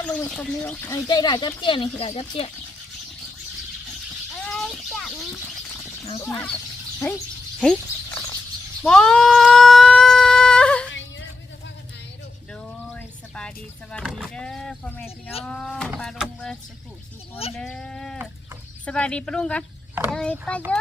กันมึงคนนี้ไอ้ใจด่าจับเจี๊ยนี่ด่าจับเจี๊ยเอ้ยจับเอาขึ้นมาเฮ้ยเฮ้ยบอโดยสบายดีสบายดีเด้อพ่อแม่พี่น้องปลาลุงเบอร์สุขุสุขคนเด้อสบายดีปลาลุงกันเลยปลาดุ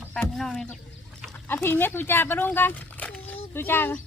กปลาพี่น้องนี่ลูกเอาพิงเนี่ยทุจ่าปลาลุงกันทุจ่ากัน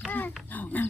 เอานั่ง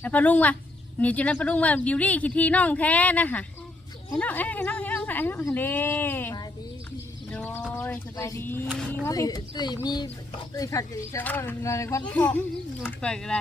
แล้วปลาลุงว่ะ นี่จุดนั้นปลาลุงว่าบิวตี้คิดทีน้องแท้นะฮะให้น้องเอ้ยให้น้องให้น้องให้น้องเด้โดยสบายดีว่าพี่ตุ้ยมีตุ้ยขัดอยู่ใช่ไหมในคนพ่อเปิดอะไร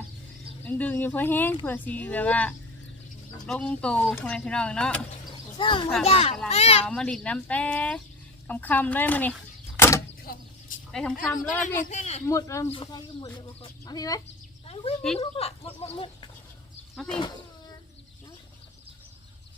ดึงดึงอยู่เพื่อแห้งเพื่อสีแบบว่าลงโตทำไมพี่น้องเนาะส่งฝากยาหลานสาวมาดิดน้ำแต่คำคำๆเลยมานี่ไปคำคำๆเลยพี่หมุดเลยใช่ก็หมุดเลยบอกมาพี่ไว้พี่มาพี่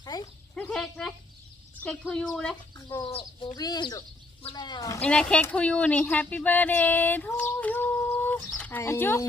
เฮ้ยเค้กเลยเค้กทูยูเลยโบโบบี้ดุมาแล้วนี่นะเค้กทูยูนี่ Happy Birthday to you ไอ้อาจุ๊บ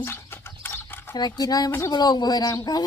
ขณะกินน้อยไม่ใช่บโลงบ่เคยนำกัน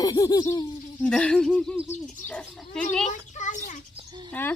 เดินพี่พี่ฮะ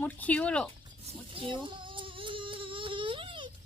มุดคิ้วลูกมุดคิ้ว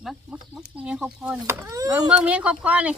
บักบักบักเมียงครบคอนี่เบิ่งเบิ่งเมียงครบคอนี่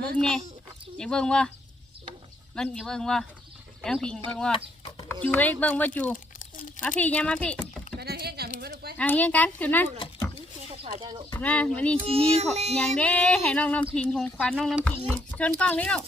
เบิ่งไงอย่าเบิ่งว่าเบิ่งอย่าเบิ่งว่ายังพิงเบิ่งว่าจูเอ้ยเบิ่งว่าจูมาพี่ยามาพี่ไปได้เฮียกันไปดูไปเอาเฮียงกันจุดนะนะวันนี้ชินี่ของอย่างเด้ให้น้องน้ำพิงของขวัญน้องน้ำพิงชนกล้องนี่ลูก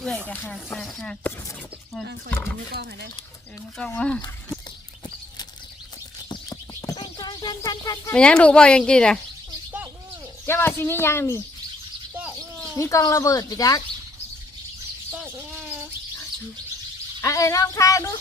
เอื่อยกันฮะฮะฮะอะคอยดูมือกล้องหน่อยได้เดินกล้องว่ามันยังดูบ่ยังกินอะเจ้าว่าชินี่ยังนี่เจ็บแน่นี่กล้องระเบิดไปจักเจ็บแน่อะเอ้ยน้องทายดู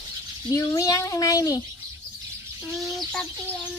บิวมียังข้างในนี่มีตะเพียน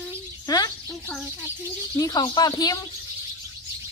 ฮะมีของตะเพียนมีของป้าพิมพ์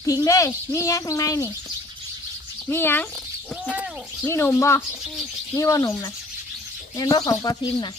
พิงเด้ มียังข้างในนี่ มียังนั่งมีหนุ่มบ่มีบ่หนุ่มนะเห็นบ่ของป้าพิมพ์นะ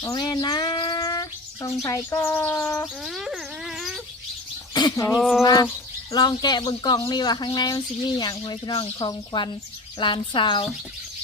โอ้แม่นนะของไผก็ อืมอันนี้สิมา ลองแกะเบิ่งกล่องนี่ว่าข้างในมันสิมีอย่างไว้พี่น้องของควันลานซาว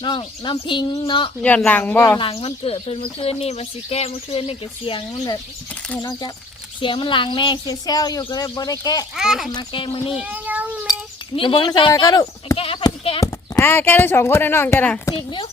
น้องน้ำพิงเนาะย้อนหลังบ่ ย้อนหลังมันเกิดเป็นเมื่อคืนนี่มันสิแกะเมื่อคืนนี่ก็เสียงมันแบบนี่น้องจับเสียงมันลังแน่เสียงแซวอยู่ก็เลยบ่ได้แกะก็เลยสิมาแกะมื้อนี้ไม่ลงไหมนี่เดี๋ยวเบิ่งสบายก็ดู แกะเอาไปสิแกะอะแกได้สองคนแน่นอนกันอะสิกเดียว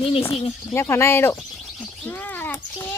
นี่นี่สิกนี่ยักษ์ขอในลูกน่ารักที่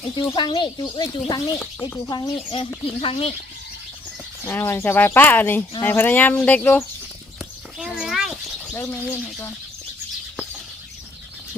ไอจูฟังนี่จูเอ้ยจูฟังนี่ไอจูฟังนี่เออผิงฟังนี่ อะวันสบายป้าอันนี้ให้พนักงานเด็กดูเร็วไรเลิกไม่เล่นให้ก่อน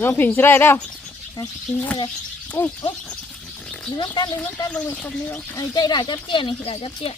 น้องพิงสิได้แล้วนะพิงได้เลยอุ้ยอุ้ยดึงน้ำกันดึงน้ำกันดึงน้ำกันดึงน้ำกันไอ้ใจด่าจับเจี๊ยนี่ด่าจับเจี๊ย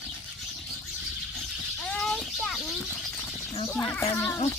เอ้ยจับเอาหน้าไปนี่อุ้ย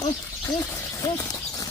อุ้ยอุ้ยอุ้ย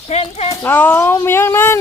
เทนเทนเรามีอย่างนั้น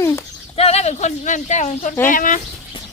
เจ้าได้เป็นคนนั่นเจ้าเป็นคนแกะมา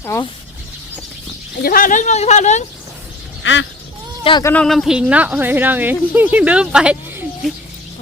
เอาอย่าพาดึงน้องอย่าพาดึงอะ เจ้าก็น้องน้ำพิงเนาะเฮ้ยพี่น้องเอ้ยลืมไป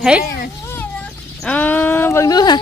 เฮ้ยเออเบิ่งดูค่ะ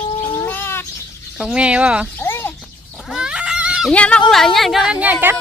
ของแม่บ่เอ้ยอย่ยน้องอุไรอย่างเงี้ยกันอย่างเงี้ยกัน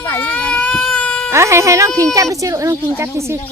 เอะให้ให้น้องพิงจับไปซื้อลูกน้องพิงจับไปซื้อน้อ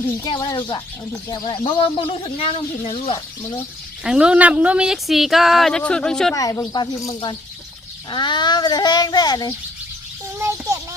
งพิงแก้วว่าได้ลูกอะน้องพิงแก้วว่าได้บ่บ่บ่ดูถึงงานน้องพิงนะลูกอะบ่ดูอันนู้นนับนู้นมียักษ์สีก็จักชุดบางชุดไปเบิ่งปลาพิมพ์เบิ่งก่อนอ้าวเป็นแต่แพงแท้เลยไม่เจ็บแม่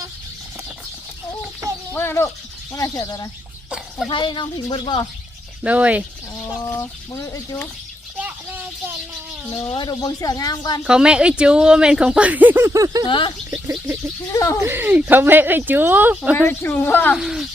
เอ้ยเจ็บแม่มื่อนะลูก มื่อนะเสียตัวนะผมให้น้องพิงเบิดบ่โดย โอ้มือไอ้จูเจ็บแม่เจ็บแม่เลยดูเบิ่งเสืองามก่อนของแม่เอ้ยจูแม่นของป้าพิมฮะของแม่เอ้ยจูไม่ได้จูว่ะ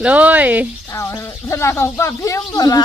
โดยอ้าวเวลาของปลาพิมพ์เวลา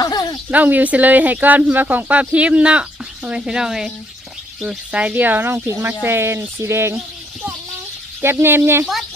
น้องวิวสิเลยให้ก่อนมาของป้าพิมเนาะเอาไปพี่น้องเอ้ยดูสายเดียวน้องพิงมักเซนสีแดงเจ็บแม่เจ็บเนมเนี่ยบดนี่อ่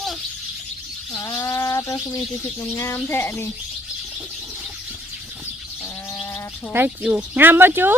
าเป็นสมีจุดๆงามๆแท้นี่อ่าโถได้จูงามบ่จู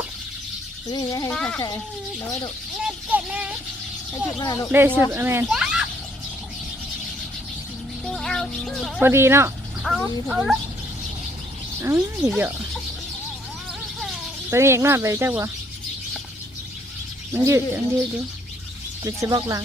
นี่ให้ให้แท้ๆน้อยลูกแม่เจ็บแม่ให้จุดมาลูกได้สุดแม่นดึงเอาที่พอดีเนาะเอาเอาลูกอ้าวเดี๋ยวไปนี่อีกหน่อยไปจักบ่มันยืดมันยืดอยู่เดี๋ยวจะบอกหลัง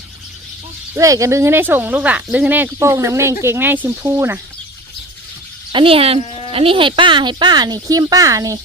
เอ้ยก็ดึงให้ได้ส่งลูกอะดึงให้ได้กระโปรงน้ำแดงเกงในชิมพูน่ะ อันนี้ฮะอันอันนี้ให้ป้าให้ป้านี่ครีมป้านี่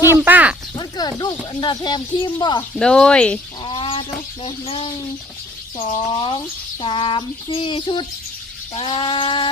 ครีมป้า มันเกิดลูกอันดาแถมครีมบ่โดยอ่าดูเดี๋ยวหนึ่งสองสามสี่ชุดปลา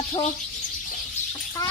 โทป้า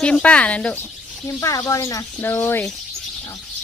ครีมป้านั่นดุครีมป้าบอเลยนะโดย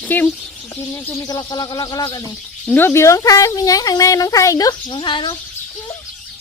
ครีมครีมนี่คือมีกระลอกกระลอกกระลอกกระลอกอันนี้ดูบิวน้องไทยมีหยังข้างในน้องไทยอีกดูลองทายดู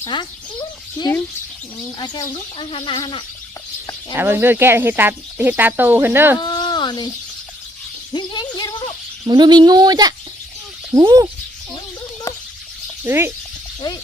ฮะคครีรีมมอืมเอาแก้วดูเอาหันหน้าหันหน้าอะเบิ่งเด้อแกะเฮ็ดตาเฮ็ดตาโตขึ้นเด้ออ๋อนี่หิ้งหิ้งยืนมาลูกมึงดูมีงูจ้ะงูบึ้งบึ้งบึ้งเฮ้ยเฮ้ย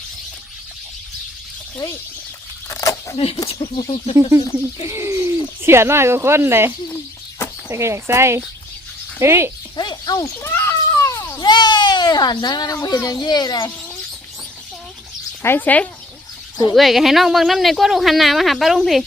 เฮ้ยนี่จุ๊บมึงเสียน้อยกว่าคนเลยแต่ก็อยากใส่เฮ้ยเฮ้ยเอ้าเย้หันหน้ามาต้องเห็นอย่างเย่เลย ใช่ใช่ผู้เอ้ยก็ให้น้องเบิ่งน้ำในกวดลูกหันหน้ามาหาป้าลุงพี่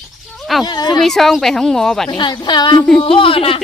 เอ้าคือมีซองไปห้องหมอบัดนี้ใส่ผ้าว่าโม่นะ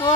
โอ้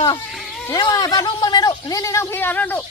นี่ว่าปลาดุกบ้างเลยลูกนี่นี่น้องพี่เอาแล้วลูก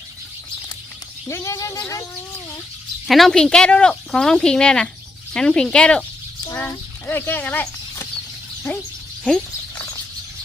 ยืนยืนยืนยืนยืนให้น้องพิงแก้ดูลูกของน้องพิงได้น่ะให้น้องพิงแก้ดูมาเอ้ยแก้กันได้เฮ้ยเฮ้ย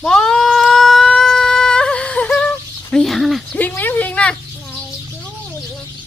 โมไม่ยังล่ะพิงไหมพิงนะ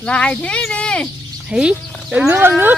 ลายที่นี่เฮ้ย เบิ่งดูเบิ่งดู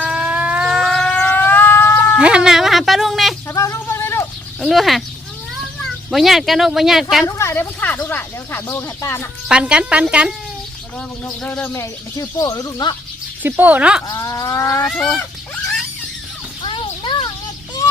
ให้หันหน้ามาหาป้าลุงแน่ให้ปลาดุกบ้างเลยลูกเบิ่งดูค่ะบ่ญาติกันลูกบ่ญาติขากัดนลูกหลายเดี๋ยวมันขาดลูกหลายเดี๋ยวขาดโบขาดตาน่ะปันกันปันกันมาเด้อมึงเด้อเด้อแม่ชื่อโป้แล้วลูกเนาะสิโป้เนาะอ่าโทโอ้ยน้องเนี่ยเตี้ย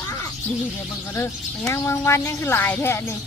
ป้านี่เดี๋ยวมึงก็เด้อมันยังบางวันยังคือหลายแท้นี่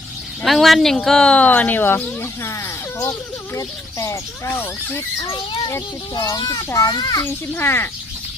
รางวัลหยังก็นี่บ่สี่ห้าหกเจ็ดแปดเก้าสิบโอ้ยเอ็ดสิบสองสิบสามสี่สิบห้า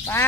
ป้า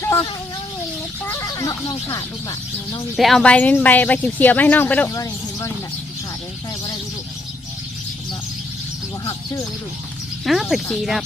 โตน้องหนึ่งนะป้าน้องน้องขาดลูกละน้องไปเอาใบนี้ใบใบเขียวๆมาให้น้องไปลูกเห็นว่านี่เห็นว่านี่น่ะขาดเลยใช่ว่าได้ลูกบ่บ่หักชื่อเลยลูกอ้าวเปิดขี่ดับ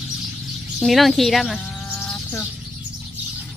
มีน้องขี่ดับอ่านะเถอะ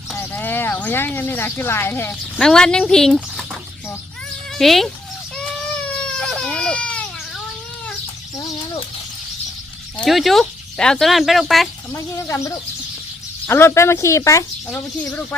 ใช่แล้วมันยังยังนี่นะคือลายแท้รางวัลยังพิงโอ้พิงยังลูก เอาเนี่ย ยังยังลูก จูจูไปเอาตัวนั้นไปลูกไปเอามาขี่กันไปลูกเอารถไปมาขี่ไปเอาเราไปขี่ไปลูกไป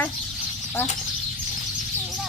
ไป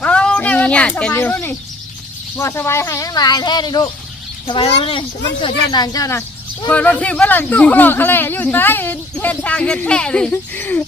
เอาเราเนี่ยไม่มีญาติกันอยู่สบาลูนี่บ่สบายให้ยังลายแท้ดิลูกสบายแล้วนี่มันเกิดเรื่องดังเจ้านะคอยรถทีมฝรั่งตู้หลอกทะเลอยู่ใต้เห็ดทางเห็ดแท้ดิ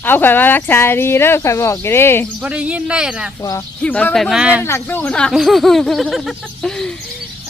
เอาข่อยมารักษาดีเด้อข่อยบอกกันดิบ่ได้ยินเลยนะบอกทีมตอนไปข่อยมันมาเล่นหลังตู้นะ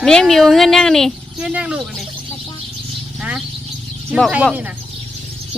เมียงบิวเงินยังนี่เล่นยังลูกอันนี่ฮะ บอกบอกนี่นะ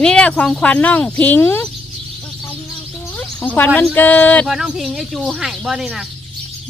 นี่แหละของขวัญน้องพิงเอาไปเอาไปของขวัญวันเกิดพอน้องพิงไอ้จูให้บ่นี่นะ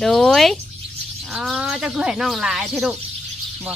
โดยอ๋อเจะคือให้น้องหลายเท่ลูกบ่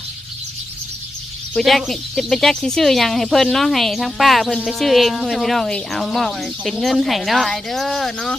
ไปแจ็คจะไปแจ็คสิชื่อหยังให้เพิ่นเนาะให้ทั้งป้าเพิ่นไปชื่อเองเพื่อนพี่น้องเองเอามอบเป็นเงินให้เนาะหลายเด้อเนาะ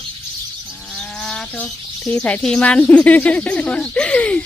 อ่าโถที่ไผที่มัน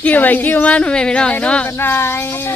คิวไปคิวมันเพื่อนพี่น้องเนาะได้ได้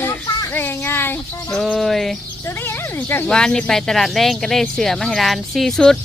ได้ง่ายโดยๆ ตัวนี้นะเจ้าวันนี้ไปตลาดแรงก็ได้เสือมาให้ร้านสี่ชุด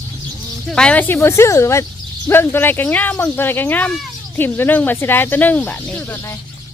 ไปว่าสิบ่ซื้อว่าเบิ่งตัวอะไรก็งามเบิ่งตัวอะไรก็งามถิ่มตัวหนึงบัดสิได้ตัวหนึงบัดนี้ชื่อตัวไหน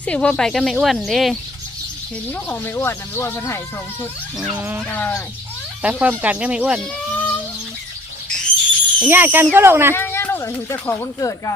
ซื้อพอไปก็ไม่อ้วนเด้เห็นลูกของไม่อ้วนนะไม่อ้วนเพิ่นให้สองชุดอืมเออไปพร้อมกันก็ไม่อ้วนญาติกันก็ลงนะ ย่างๆลูกอะถือเจะของวันเกิดกะ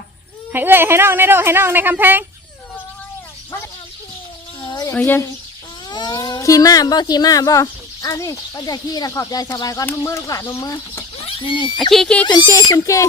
ให้เอื้อยให้น้องในโลกให้น้องในคำแพงเอออย่าโอ้ยขี้เอขี่ม้าบ่ขี่ม้าบ่ อะนี่ปัญญาขี้นะขอบใจสบายก่อนนุ่มมือลูกหลานนุ่มมือนี่นี่อะขี่ขี่ขึ้นขี่ขึ้นขี่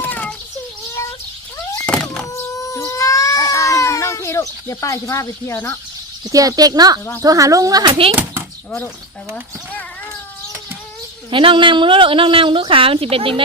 จุ๊บเอ้ยเอาให้น้องขี้ลูกเดี๋ยวป้าสิพาไปเที่ยวเนาะไปเที่ยวเต็กเนาะโทรหาลุงแล้วหาพิงไปว่าลูกไปว่าให้น้องนั่งมึงดูลูกให้น้องนั่งมึงดูขามันสิเป็นจังได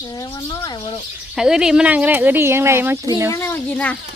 เออมันน้อยว่าลูกให้เอื้อดีมานั่งก็ได้เอื้อดียังไงมากินนี่เนาะ ยังได้มากินนะอ่ามื่อ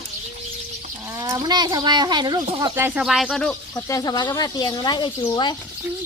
แน่สบายเอาให้นะลูกขอบใจสบายก็ลูกขอบใจสบายก็แม่เตียงไว้ไอ้จูไว้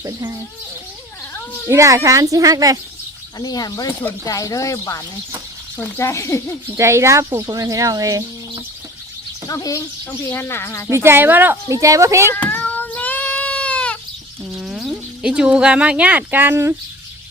เป็นให้อีด่าคานสิฮักเลยอันนี้หันไม่ได้สนใจเลยบาทนี่สนใจใจด่าผูกผมเป็นพี่น้องเลยน้องพิงน้องพิงหันหน้าหาดีใจบ่ลูกดีใจบ่พิงเอาแม่อืมอีจูกันมากญาติกัน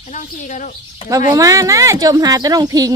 ให้น้องขี้ก็ลูกบาบมานะจมหาแตะน้องพิง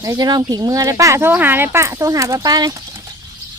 ไอ้จะน้องพิงเมื่อเลยป้าโทรหาเลยป้าโทรหาป้าป้าเลย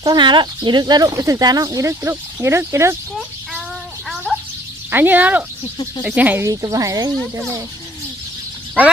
โทรหาแล้วอย่าดึกแล้วลูกอย่าถึกตาน้องอย่าดึกลูกอย่าดึกอย่าดึกเอาเอาลูกอันนี้แล้วลูกไปจะให้วีก็บ่ให้ได้อยู่เดี๋ยวเลยไปไป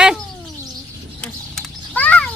ปัง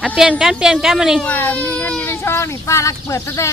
อะเปลี่ยนกันเปลี่ยนกันมานี่ว่ามีเงินอยู่ในช่องนี่ป้ารักเปิดตั้งแต่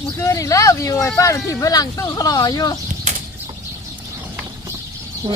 เมื่อคืนนี่แล้ววิวไอ้ป้าไปถิ่มไว้หลังตู้เขาหล่ออยู่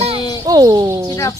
นี่โอ้ที่แบบ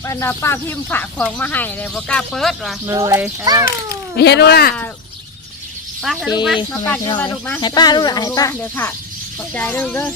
เป็นว่าป้าพิมพ์ฝากของมาให้เลยบอกล้าเปิดว่ะเลยเออไม่เห็นดูล่ะ ป้าให้ลูกมามาป้าเก็บมาลูกมาให้ป้าลูกล่ะให้ป้า เดี๋ยวค่ะขอบใจลูกเด้อ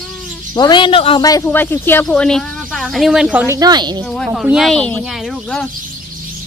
บ่แม่นดอกเอาใบผู้ใบเขียวๆผู้อันนี้ มาป้าอันนี้มันของเด็กน้อยนี่เของผู้ใหญ่ของนี่ผู้ใหญ่ลูกเด้อ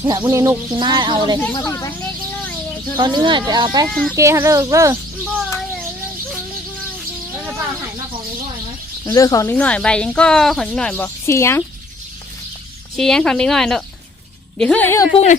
เนี่ยพวกนี้นุกที่มาเอาเลยถึงมาพี่ไปเล็กน้อยเลยตอนนี้น้อยไปเอาไปทำเกย์ให้เลิกเลิกบ่อยเลยของเล็กน้อยจริงแล้วป้าหายมาของนี้ก่อนไหมเลิกของเด็กน้อยใบยังก็ของเด็กน้อยบอกสียังสียังของเด็กน้อยเด้อเดี๋ยวเฮ้ยเฮ้ยพุ่งเลย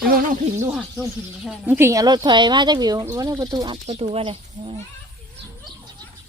ลูกน้องผิงดูค่ะน้องผิงแค่นั้นมันผิงเอารถถอยมาจากวิวว่าได้ประตูอัดประตูว่าเลย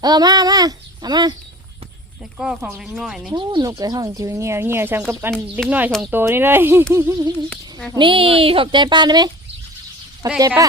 เออมามาเอามาแต่ก็ของเล็กน้อยนี่โอ้นกไอ้ห้องจิวเงียวเงียวซ้ำกับอันเด็กน้อยของโตนี่เลยนี่ขอบใจป้าได้ไหมขอบใจป้า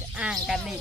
จะอ่านกันดิ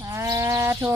สาธุ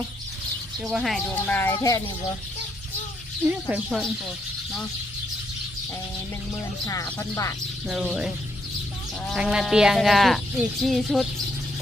คือว่าให้ดวงลายแท้นี่บ่เพิ่นเพิ่นโอ้เนาะไอ้ หนึ่งหมื่นห้าพันบาทเลยทางนาเตียงก็ อีกสี่ชุด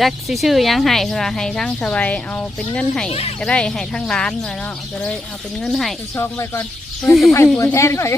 จักสิชื่อยังให้คือว่าให้ทั้งสบายเอาเป็นเงินให้ก็ได้ให้ทั้งร้านเลยเนาะก็เลยเอาเป็นเงินให้ไปชงไปก่อนเพื่อจะไปผัวแทนข่อย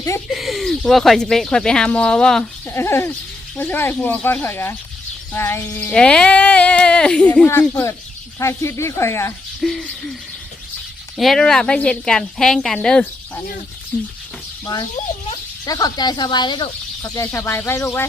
ว่าข่อยจะไปข่อยไปหาหมอบ่เพื่อจะไปผัวก่อนข่อยกะไปเอ๊ะเดี๋ยวมาเปิดถ่ายคลิปนี้ข่อยกะเฮ็ดรู้ล่ะไปเช็ดกันแพงกันเด้อปัน บอยจะขอบใจสบายได้ลูกขอบใจสบายไปลูกไว้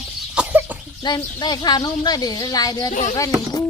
ได้ได้ค่านุ่มได้ดิได้รายเดือนเกิดไว้นี่อู้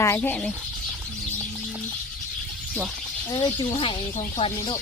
หลายๆแท้นี่เออจูให้ของควันนี่ลูก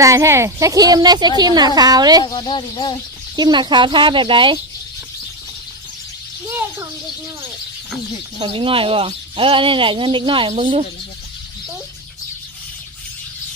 หลายๆแท้ใช้ครีมได้ใช้ครีมหน้าขาวเลยได้ก็เด้อดิเด้อครีมหน้าขาวทาแบบใดเด็กของเด็กน้อยของเด็กน้อยบ่เอออันนี้แหละเงินเด็กน้อยเบิ่งดู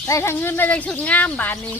ได้ทั้งเงินได้ทั้งชุดงามบาทนี่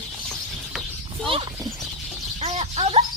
เอาเอาด้วย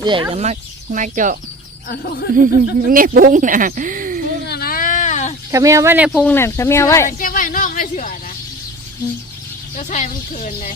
เอื้อยก็มักมักเจาะเนี่ยพุงน่ะลุงอะนะขมิ้นไว้ในพุงนั่นขมิ้นไว้เก็บไว้นอกได้เฉื่อนะก็ใส่มันคืนเลย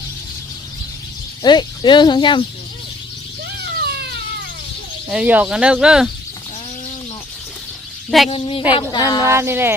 เอ้ยเรื่องของช้ำเดี๋ยวหยอกกันเลิกเด้อเออเนาะแพ็กเงินมีแพ็กคำนั่นวานนี่แหละ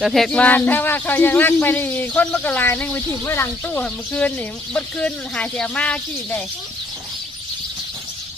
กับแพ็กวานถ้าว่าเขายังรักไปดีคนมันก็ลายนึงไปถิ่มไว้หลังตู้ให้เมื่อคืนนี่เมื่อคืนหายเสียมากกี่ได้เพ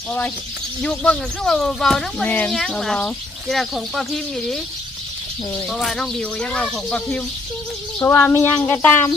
ราะว่ายุกเบิ่งก็คือว่าเบาๆนึกมันแม่นยังเบากีฬาของป้าพิมพ์อยู่ดิๆเลยเพราะว่าน้องบิวยังเอาของป้าพิมพ์เพราะว่ามียังก็ตาม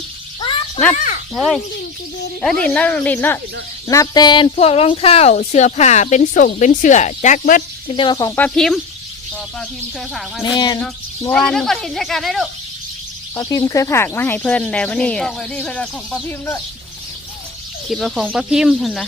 นับเฮ้ยเออดินแล้วดินแล้วนับแต่นพวกรองเท้าเสื้อผ้าเป็นส่งเป็นเสื้อจักเบิดเป็นแต่ว่าของป้าพิมพ์ เพราะว่าป้าพิมพ์เคยฝากมาแม่นเนาะเมื่อไอ้วานนี่ก็เห็นใช้กันได้ลูกป้าพิมพ์เคยผากมาให้เพิ่นแต่วันนี้ กล่องไว้ดีเพื่อนของป้าพิมพ์ด้วยคิดว่าของป้าพิมพ์เพิ่นนะ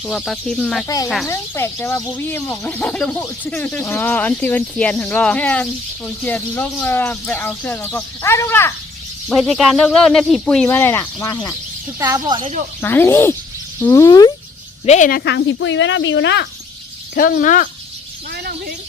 เพราะว่าป้าพิมพ์มาแปลกอค่ะย่างนึงแปลกแต่ว่าบูบี้หมองระบุชื่ออ๋ออันที่มันเขียนเห็นบ่แม่นผมเขียนลงมาไปเอาเครื่องแล้วก็ไอ้ลูกล่ะบริการเลิกเลิกเนี่ยผีปุยมาเลยน่ะมาน่ะ ทุกตาบอดได้ลูกมาเลยนี่อุ้ยเด้นะคางผีปุยไว้เนาะบิวเนาะเทิงเนาะไม่น้องพิมพ์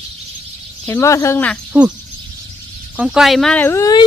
เห็นบ่เทิงน่ะหูของก่อยมาเลยเอ้ย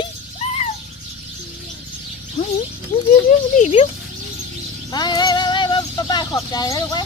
เฮ้ยบิวบิวบิวบิวบิวไม่ไม่ไม่ไม่ ป้าป้าขอบใจนะลูกไว้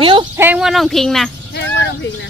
บิวแพงว่าน้องพิงนะแห้งว่าน้องพิงนะ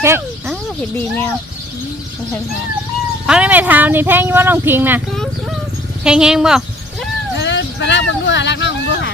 แพงอ้าวเห็นดีแมวเอาแพงพอพังในแม่เท้านี่แพงว่าน้องพิงนะแพงแฮงบ่เออไปรักมึงด้วยรักน้องมึงด้วยค่ะ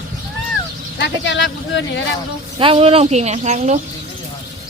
รักก็จะรักเมื่อคืนนี่รักมึงด้วยรักดูน้องพิงนะรักดู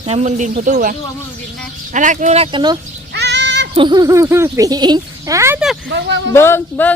น้ำบนดินประตูวะดูว่ามึงดินได้อะรักดูรักกันดูปิงอะเด้อ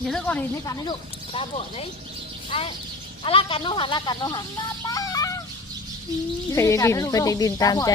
เบิ้งเบิ้งเบิ้งเบิ้งเดี๋ยวเลิกก่อนดิในการให้ลูกตาบอดเลยไอ้อะรักกันด้วยค่ะรักกันด้วยค่ะไปเด็กดินไปเด็กดินตามใจ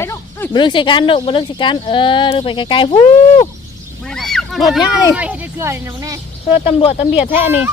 บลึกสิกันลูกบลึกสิกันเออลึกไปไกลๆฮู้ไม่นะหมดยังนี่ไม่ได้เกลือนี่น้องแน่เพื่อตำรวจตำเบียดแท้นี่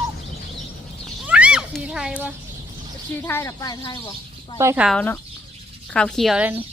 ชีไทยปะชีไทยหรือป้ายไทยบ่ป้ายขาวเนาะขาวเขียวเลยนี่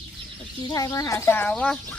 ชีไทยมาหาสาววะเ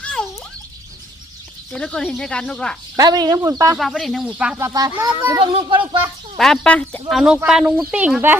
ดี๋ยวเลิกก่อนเห็นใจกันลูกละไปไปดิน้ำฝุ่นป้าป้าป้าประเด็นทางหมูป้าป้าป้าเดี๋ยวเบิ่งลูกป้าลูกป้าป้าป้าจะเอานกป้านกมาปิ้งป้า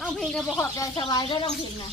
น้องพิงกับขอบใจสบายด้วยน้องพิงนะ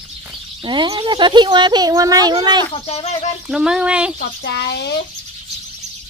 เอ้ยไปพี่อวยพี่อวยไม่อวยไม่ขอบใจไว้กันนมมือไหมขอบใจ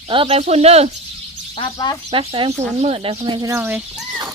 เออไปฝุ่นเด้อป้าป้าไปไปฝุ่นมืดเดี๋ยวพ่อแม่พี่น้องเลย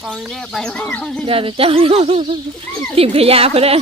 กองนี้ไปบ่เดี๋ยวเจ้าทีมขยะเขาได้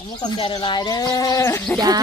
ผมก็กำใจละลายเด้อจ้า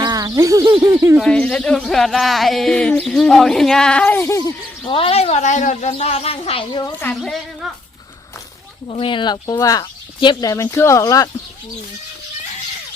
ไปแล้วดูเผื่อได้ออกง่ายๆบ่ได้บ่ได้โดดนดานั่งไห้อยู่การเพลงเนาะบ่แม่นหรอกเพราะว่าเจ็บเลยมันคือออกรอด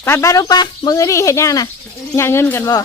ไปไปลูกไปมึงไอ้ดิเห็นยังน่ะอยากเงินกันบ่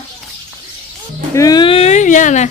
เฮ้ยยังน่ะ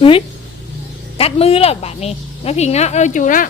เฮ้ยกัดมือแล้วบาดนี้มาพิงนะเราจูนะ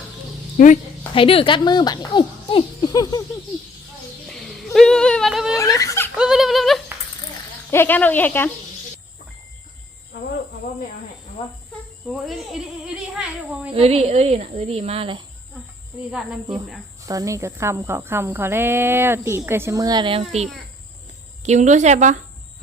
เฮ้ยไผดื้อกัดมือบาดนี้อู้ อู้เฮ้ยเฮ้ยมาเร็วมาเร็วมาเร็วมาเร็วมาเร็วมาเร็วอย่าให้กันลูกอย่าให้กันเอาบ่ลูกเอาบ่ไม่เอาให้เอาบ่อ้ยอีดีอีดีให้ลูกบ่ไม่เอ้ยดิเอ้ยดิน่ะเอ้ยดิมาเลยอีดีราดน้ำจิ้มนะตอนนี้ก็คำเขาคำเขาแล้วตีบก็เสเมื่อแล้วตีบกินดูใช่ปะ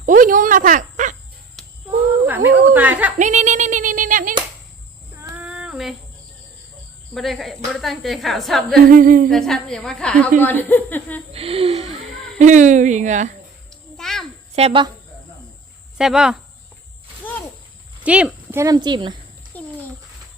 อุ้ยยุ่งหน้าผักอะว่าไม่อุตายครับนี่นี่นี่นี่นี่นี่นี่นี่อ้าวนี่ บ่ได้บ่ได้ตั้งใจขาชับเด้อแต่ชับอย่ามาขาเอาก่อนฮือพิงอะดแซ่บปะแซ่บปะำจิ้มจิ้มใช้น้ำจิ้มนะจิ้มนี่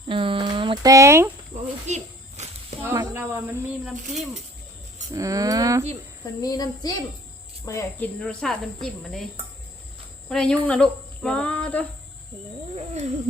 อืมมะแตงบ่มีจิ้มมันเราว่ามันมีน้ำจิ้มอืมีมน้ำจิ้มมันมีน้ำจิ้มมาอยากกินรสชาติน้ำจิ้มมันนี่ไม่ได้ยุ่งนะลูกมาตัว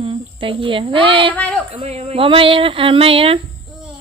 อืมแต่เฮียไม่เน่ไม่ลูกเอาไม่เอาไม่บ่ไม่นะอ่านไม่นะนี่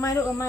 ไม่ลูกเอาไม่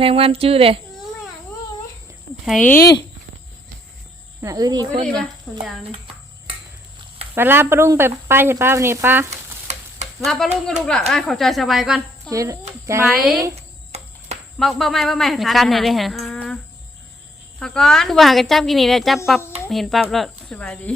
แรงวันจื้อเลยไม่อยากนี่ไหมไห้น่ะเอ้ยดีคนดีนะป่ะทุกอย่างนี่ปลาปรุงไปป้าใช่ป้าวันนี้ป้าลาปลาลูกก็ลูกละอะขอใจสบายก่อนเจ๊ใจไปเบาเบาไม่เบาไม่ไม่กั้นให้ได้ฮะอ่าพอก่อนคือว่าหากระจับกินนี่แหละจับปั๊บเห็นปั๊บแล้วสบายดี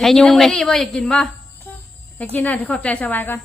หน่อยเอาให้ยุงเลยดีบ่อยากกินบ่อยากกินน่ะขอบใจสบายก่อน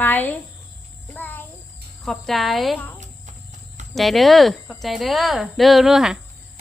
บายใบขอบใจ ใจเด้อขอบใจเด้อเด้อเด้อฮะ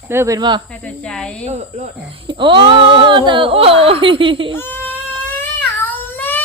เด้อเป็นบ่ให้แต่ใจเออโลดโอ้เด้อโอ้ยเอาแม่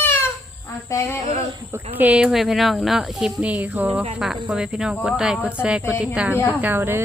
เอาแตงให้เออโอเคเพื่อนพี่น้องเนาะคลิปนี้ขอฝากพ่อแม่พี่น้องกดไลค์กดแชร์กดติดตามคือเก่าเด้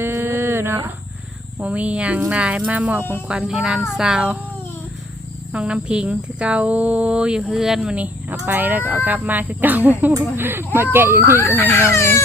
อเนาะบ่มีหยังหลายมามอบของขวัญให้นานสาว น้องน้ำพิงคือเก่าอยู่เพื่อนมื้อนี้เอาไปแล้วก็เอากลับมาคือเก่า มาแกะอยู่ที่พี่น้องเลย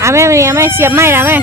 เอาแม่มานี่เอาแม่เสียบไม้ละแม่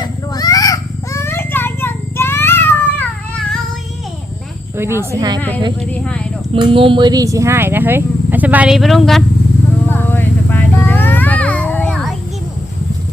เออจะจะแก้วหน่อยเอาเห็นไหมเอ้ยดีสิหายไปเฮ้ยไม่ได้หายดอกมืองมเอ้ยดีสิหายนะเฮ้ยอะสบายดีไปลงกันโอ้ยสบายดีเด้อมาดูเอากิน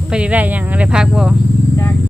ไปได้หยังอะไรพักบ่ไ